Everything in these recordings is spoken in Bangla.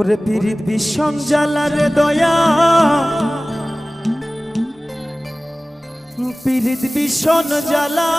ওরে পীড়িত ভীষণ জ্বালারে দয়া। পীড়িত ভীষণ জ্বালা।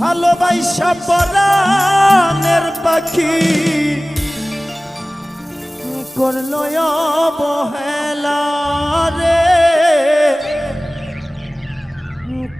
ভালোবাসা পরাণের পাখি করল অবহেলা রে।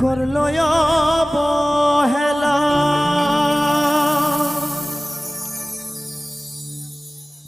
করল অবহেলা।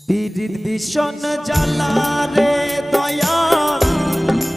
পীড়িত ভীষণ জ্বালা রে দয়া।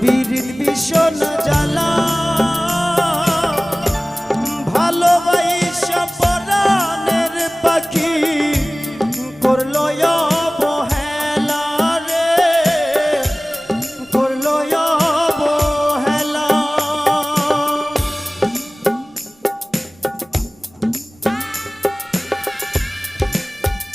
পীড়িত ভীষণ জ্বালা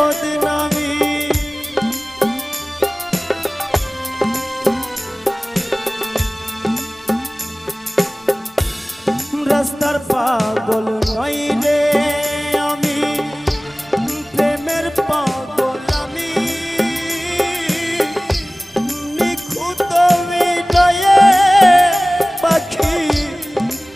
poder.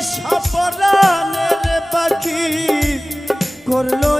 ভালোবাসা পরাণের পাখি করল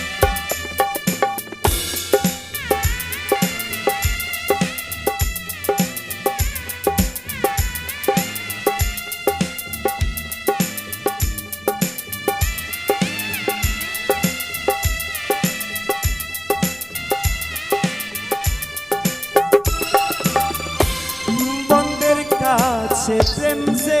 প্রেম সে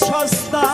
সস্তা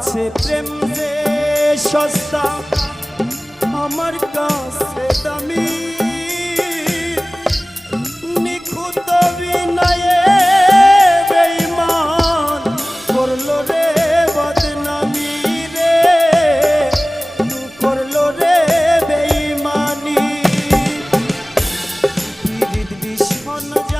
কাছে প্রেম যে সস্তা আমার কাছে দামি।